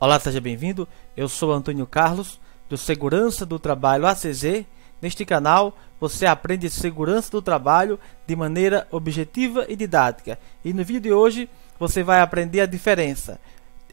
Olá, seja bem-vindo. Eu sou Antônio Carlos, do Segurança do Trabalho ACZ. Neste canal, você aprende segurança do trabalho de maneira objetiva e didática. E no vídeo de hoje, você vai aprender a diferença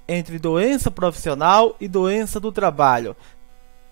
entre doença profissional e doença do trabalho.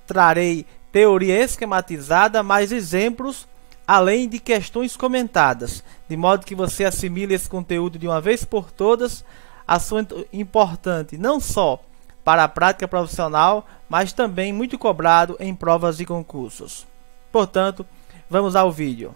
Trarei teoria esquematizada, mais exemplos, além de questões comentadas, de modo que você assimile esse conteúdo de uma vez por todas, assunto importante não só para a prática profissional, mas também muito cobrado em provas e concursos. Portanto, vamos ao vídeo.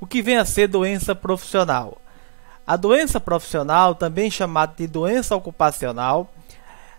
O que vem a ser doença profissional? A doença profissional, também chamada de doença ocupacional,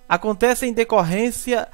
acontece em decorrência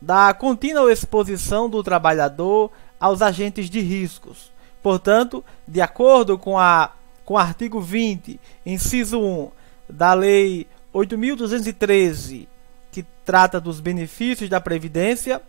da contínua exposição do trabalhador aos agentes de riscos. Portanto, de acordo com a com o artigo 20, inciso 1 da Lei 8.213, que trata dos benefícios da Previdência,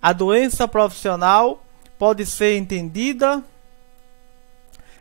a doença profissional pode ser entendida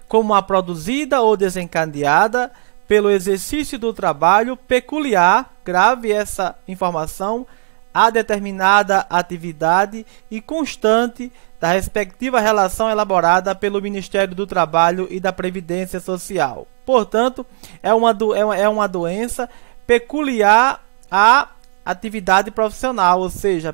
como a produzida ou desencadeada pelo exercício do trabalho peculiar, grave essa informação, a determinada atividade e constante da respectiva relação elaborada pelo Ministério do Trabalho e da Previdência Social. Portanto, é uma, do, é uma é doença peculiar à atividade profissional, ou seja,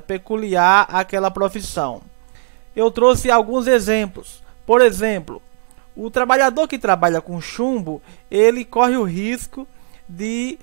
peculiar àquela profissão. Eu trouxe alguns exemplos. Por exemplo, o trabalhador que trabalha com chumbo, ele corre o risco de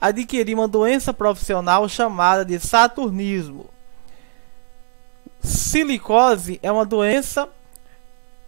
adquirir uma doença profissional chamada de saturnismo. Silicose é uma doença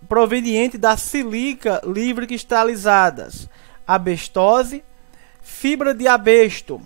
proveniente da silica livre cristalizadas. Abestose, fibra de abesto,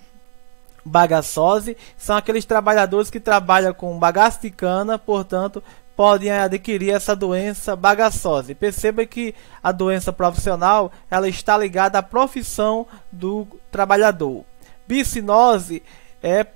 bagaçose são aqueles trabalhadores que trabalham com bagaço de cana, portanto, podem adquirir essa doença bagaçose. Perceba que a doença profissional ela está ligada à profissão do trabalhador. Bicinose é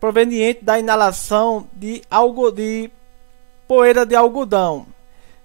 proveniente da inalação de, algo, de poeira de algodão.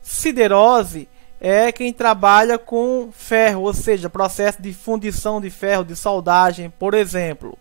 Siderose é quem trabalha com ferro, ou seja, processo de fundição de ferro, de soldagem, por exemplo.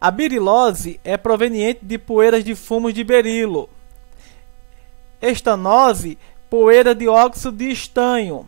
A birilose é proveniente de poeiras de fumos de berilo. Estanose, poeira de óxido de estanho.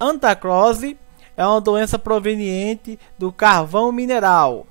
Antacrose é uma doença proveniente do carvão mineral.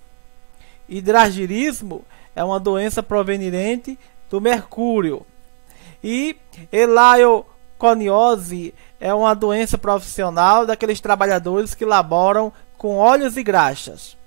Hidragirismo é uma doença proveniente do mercúrio. E elaioconiose é uma doença profissional daqueles trabalhadores que laboram com óleos e graxas.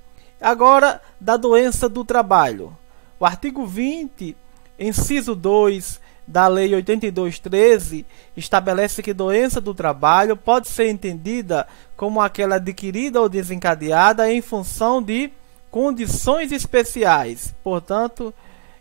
Agora, da doença do trabalho. O artigo 20, inciso 2 da Lei 8213 estabelece que doença do trabalho pode ser entendida como aquela adquirida ou desencadeada em função de condições especiais. Portanto,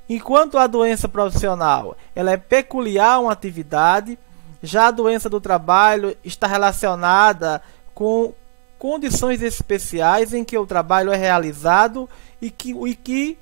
enquanto a doença profissional ela é peculiar a uma atividade, já a doença do trabalho está relacionada com condições especiais em que o trabalho é realizado e que, e que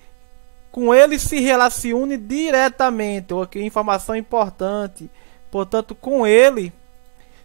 com ele se relacione diretamente, ok? Informação importante. Portanto, com ele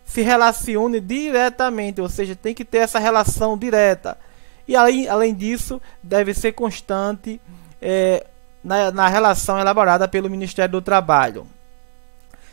se relacione diretamente, ou seja, tem que ter essa relação direta. E além, além disso, deve ser constante é, na, na relação elaborada pelo Ministério do Trabalho.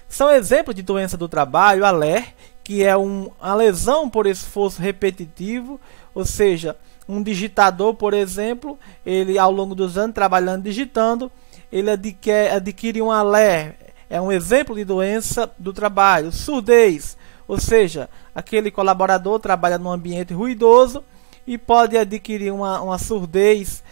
São exemplos de doença do trabalho, a LER, que é um, uma lesão por esforço repetitivo, ou seja, um digitador, por exemplo, ele ao longo dos anos trabalhando digitando, ele adquire, adquire uma LER, é um exemplo de doença do trabalho. Surdez, ou seja, aquele colaborador trabalha num ambiente ruidoso e pode adquirir uma, uma surdez,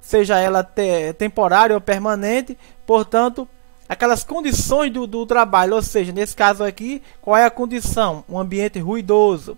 seja ela te, temporária ou permanente, portanto, aquelas condições do, do trabalho, ou seja, nesse caso aqui, qual é a condição? Um ambiente ruidoso.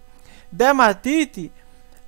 Dermatite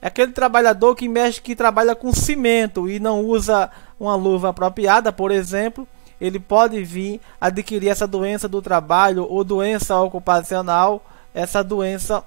é aquele trabalhador que mexe, que trabalha com cimento e não usa uma luva apropriada, por exemplo, ele pode vir adquirir essa doença do trabalho ou doença ocupacional, essa doença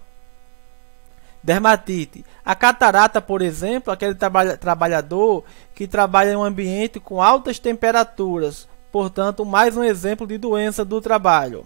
dermatite. A catarata, por exemplo, aquele trabalha, trabalhador que trabalha em um ambiente com altas temperaturas, portanto, mais um exemplo de doença do trabalho.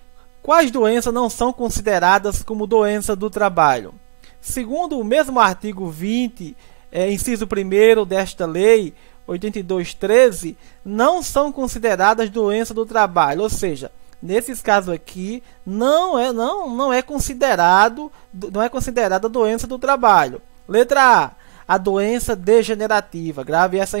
Quais doenças não são consideradas como doença do trabalho? Segundo o mesmo artigo 20, é, inciso 1 desta lei 8213, não são consideradas doença do trabalho, ou seja, nesses casos aqui não é não não é considerado não é considerada doença do trabalho. Letra A, a doença degenerativa. Grave essa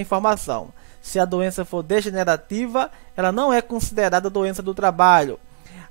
informação. Se a doença for degenerativa, ela não é considerada doença do trabalho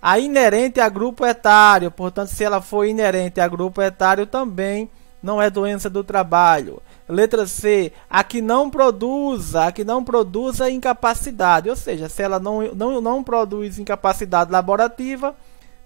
a inerente a grupo etário. Portanto, se ela for inerente a grupo etário, também não é doença do trabalho. Letra C, a que não produza, a que não produza incapacidade, ou seja, se ela não, não, não produz incapacidade laborativa,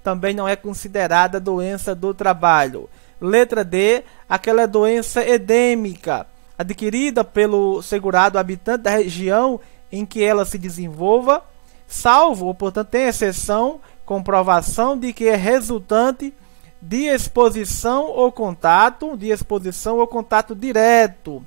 também não é considerada doença do trabalho. Letra D, aquela doença edêmica, adquirida pelo segurado habitante da região em que ela se desenvolva, salvo, portanto tem exceção, comprovação de que é resultante de exposição ou contato, de exposição ou contato direto,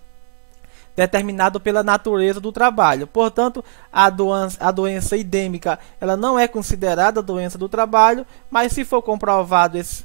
determinado pela natureza do trabalho. Portanto, a doença, a doença endêmica ela não é considerada doença do trabalho, mas se for comprovado esse,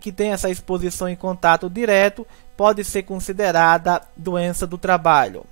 que tem essa exposição em contato direto, pode ser considerada doença do trabalho.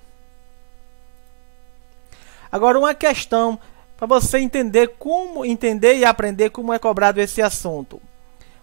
Agora, uma questão para você entender como entender e aprender como é cobrado esse assunto.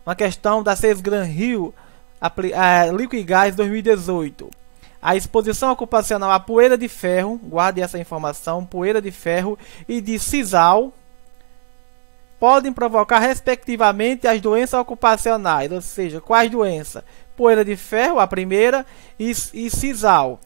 Uma questão da Seis Gran Rio, a, Liquid Gas 2018. A exposição ocupacional à poeira de ferro, guarde essa informação, poeira de ferro e de sisal podem provocar respectivamente as doenças ocupacionais, ou seja, quais doenças? Poeira de ferro, a primeira, e, e sisal.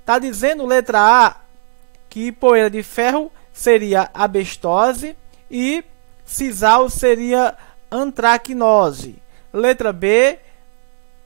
Está dizendo letra A que poeira de ferro seria abestose e sisal seria antracnose. Letra B,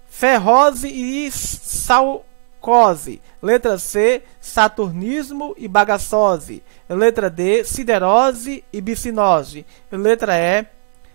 ferrose e salcose. Letra C, saturnismo e bagaçose. Letra D, siderose e bicinose. Letra E,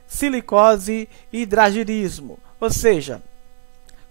silicose e hidragirismo. Ou seja,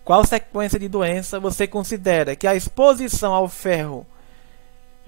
qual sequência de doença você considera que a exposição ao ferro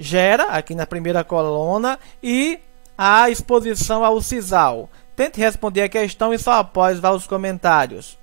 gera, aqui na primeira coluna, e a exposição ao sisal. Tente responder a questão e só após vá aos comentários.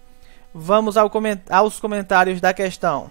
Vamos ao coment aos comentários da questão.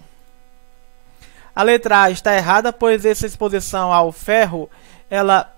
A letra A está errada, pois essa exposição ao ferro, ela,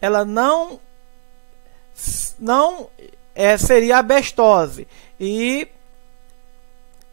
ela não, não é, seria abestose. E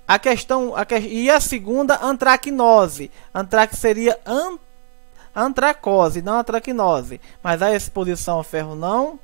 a questão a, e a segunda antracnose. Antrax seria an, antracose, não antracnose. Mas a exposição ao ferro não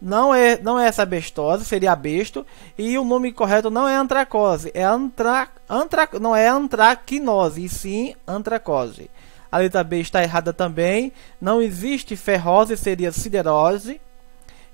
não é não é essa bestose, seria abesto, e o nome correto não é antracose, é antra, antra, não é antracnose, e sim antracose. A letra B está errada também. Não existe ferrose, seria siderose.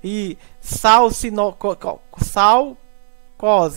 E salcose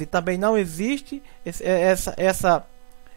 também não existe essa, essa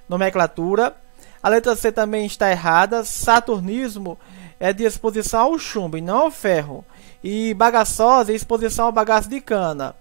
nomenclatura. A letra C também está errada. Saturnismo é de exposição ao chumbo e não ao ferro. E bagaçosa é exposição ao bagaço de cana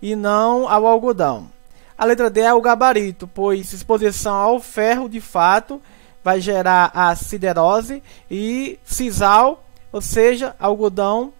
e não ao algodão. A letra D é o gabarito, pois exposição ao ferro de fato vai gerar a siderose e sisal, ou seja, algodão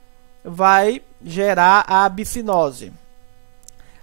vai gerar a bicinose.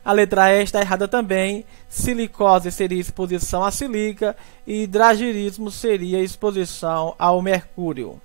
A letra E está errada também. Silicose seria exposição à silica e hidragirismo seria exposição ao mercúrio.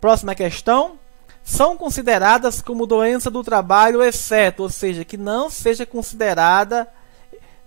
Próxima questão. São consideradas como doença do trabalho, exceto, ou seja, que não seja considerada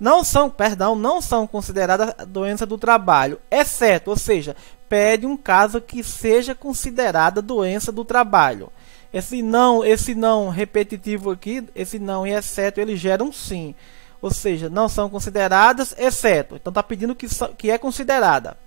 não são, perdão, não são consideradas doença do trabalho, exceto, ou seja, pede um caso que seja considerada doença do trabalho. Esse não, esse não repetitivo aqui, esse não e exceto, ele gera um sim. Ou seja, não são consideradas, exceto. Então está pedindo que, que é considerada.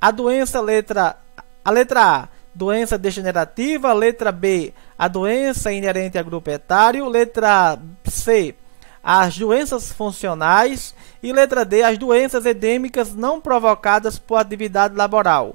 A doença letra a letra A, doença degenerativa, letra B, a doença inerente a grupo etário, letra C, as doenças funcionais e letra D, as doenças endêmicas não provocadas por atividade laboral.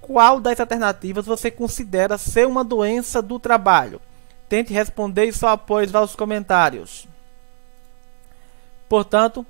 Qual das alternativas você considera ser uma doença do trabalho? Tente responder e só após aos comentários. Portanto,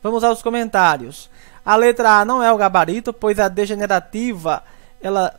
vamos aos comentários. A letra A não é o gabarito, pois a degenerativa ela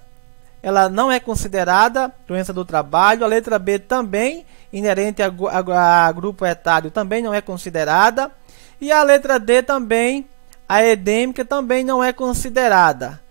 ela não é considerada doença do trabalho. A letra B também, inerente a, a, grupo etário, também não é considerada. E a letra D também, a edêmica, também não é considerada.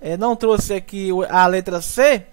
É, não trouxe aqui a letra C,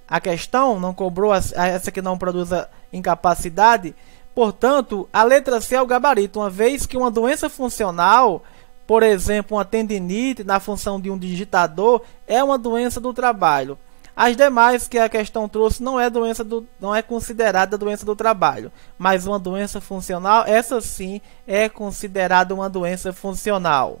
a questão, não cobrou essa que não produz incapacidade. Portanto, a letra C é o gabarito, uma vez que uma doença funcional por exemplo, uma tendinite na função de um digitador é uma doença do trabalho. As demais que a questão trouxe não é doença do, não é considerada doença do trabalho, mas uma doença funcional, essa sim é considerada uma doença funcional.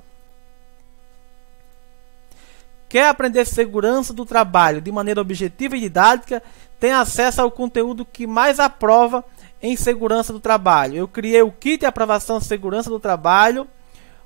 Quer aprender segurança do trabalho de maneira objetiva e didática? Tem acesso ao conteúdo que mais aprova em segurança do trabalho. Eu criei o kit de aprovação segurança do trabalho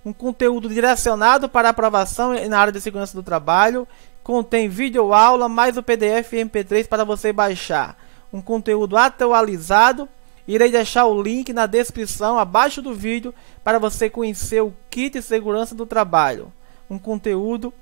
um conteúdo direcionado para aprovação na área de segurança do trabalho, contém vídeo aula mais o PDF e MP3 para você baixar. Um conteúdo atualizado. Irei deixar o link na descrição abaixo do vídeo para você conhecer o kit segurança do trabalho. Um conteúdo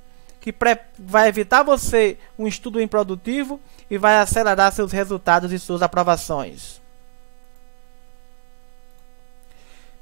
que vai evitar você um estudo improdutivo e vai acelerar seus resultados e suas aprovações.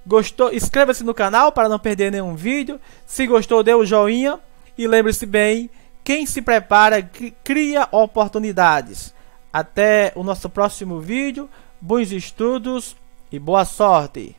Gostou? Inscreva-se no canal para não perder nenhum vídeo. Se gostou, dê o um joinha. E lembre-se bem, quem se prepara cria oportunidades. Até o nosso próximo vídeo. Bons estudos e boa sorte!